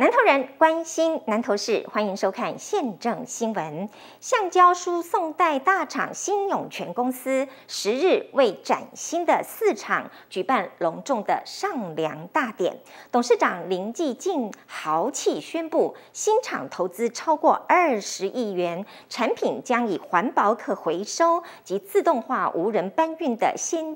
南投人关心南投市，欢迎收看宪政新闻。橡胶输送带大厂新永泉公司十日为崭新的四厂举办隆重的上梁大典，董事长林继进豪气宣布，新厂投资超过二十亿元，产品将以环保、可回收及自动化、无人搬运的先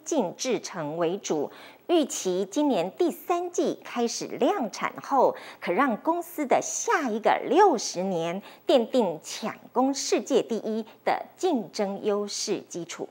进制程为主。预期今年第三季开始量产后，可让公司的下一个六十年奠定抢攻世界第一的竞争优势基础。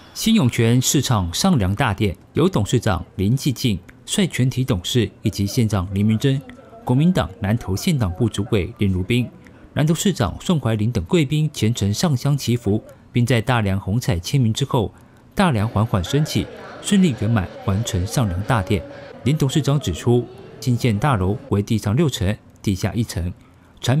新永泉市场上梁大典，由董事长林继进率全体董事以及县长林明珍、国民党南投县党部主委林如冰、南投市长宋怀林等贵宾虔诚上香祈福，并在大梁红彩签名之后。大梁缓缓升起，顺利圆满完成上梁大殿。林董事长指出，新建大楼为地上六层、地下一层，产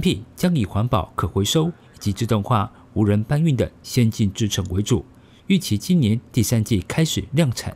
品将以环保、可回收以及自动化、无人搬运的先进制程为主，预期今年第三季开始量产。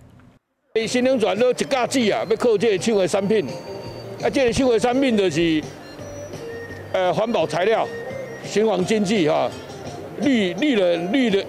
新能源都一架子啊，要靠这个手的产品，啊，这个手的产品就是呃环保材料、循环经济哈、绿绿能、绿的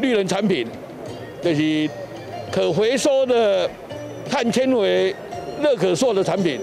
绿能产品。就是可回收的碳纤维、热可塑的产品，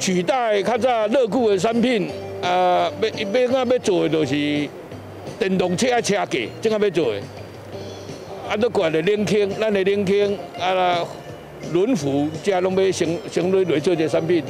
取代较早热固的产品。啊，要要啊要做的就是电动车啊车架，这个要做的。啊，都管的冷轻，咱的冷轻啊，轮辐加拢要成成类类做这产品。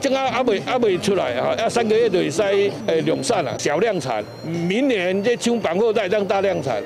这个还未还未出来啊，要三个月就会使诶量产了，小量产。明年这厂板货再让大量产。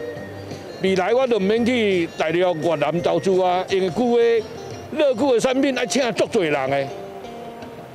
未来我都唔免去大陆越南投资啊，因为旧的、热旧的产品要请足多人的。啊，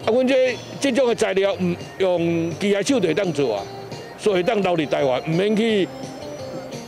阮这这种的材料唔用机械手就当做啊，所以当留伫台湾，唔免去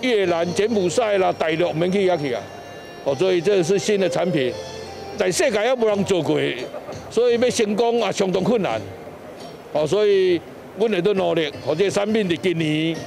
越南、柬埔寨啦、大陆唔免去遐去啊。哦，所以这是新的产品，在世界也无人做过，所以要成功啊相当困难。哦，所以阮会都努力，或者产品伫今年。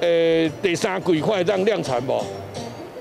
呃，第三季快让量产不？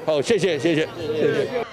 好，谢谢，谢谢，谢谢。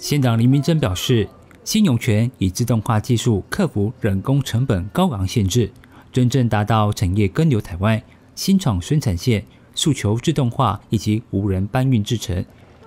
县长林明珍表示，新永泉以自动化技术克服人工成本高昂限制，真正达到产业跟流台湾。新厂生产线诉求自动化以及无人搬运制成，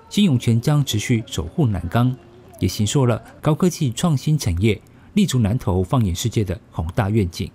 新永泉将持续守护南钢，也形塑了高科技创新产业立足南投放眼世界的宏大愿景。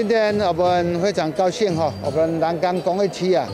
今天我们非常高兴哈，我们南岗工业区啊，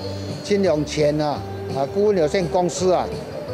金永泉啊啊顾问有限公司啊，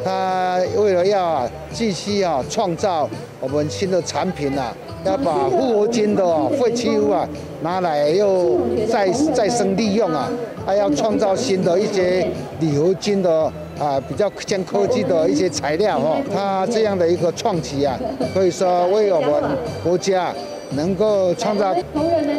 他为了要继续啊创造我们新的产品啊，要把复合金的废弃物啊拿来又再再生利用啊，还要创造新的一些铝合金的啊比较先科技的一些材料哦，他这样的一个创举啊，可以说为我们国家。能够创造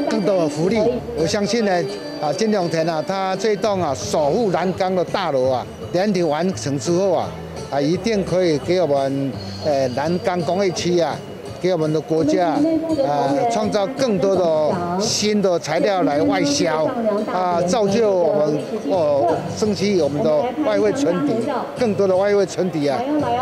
更多的福利，我相信呢，啊金永田啊，他这栋啊守护栏杆的大楼啊，年底完成之后啊，啊一定可以给我们呃南钢工业区啊，给我们的国家啊创造更多的新的材料来外销，啊造就我们哦升级我们的外汇存底，更多的外汇存底啊，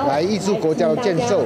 来挹注国家的建设。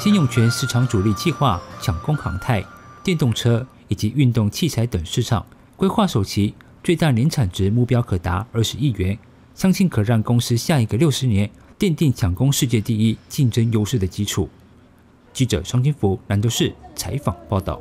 先用全市场主力计划抢攻航太、电动车以及运动器材等市场，规划首期最大年产值目标可达二十亿元，相信可让公司下一个六十年奠定抢攻世界第一竞争优势的基础。记者双金福南都市采访报道。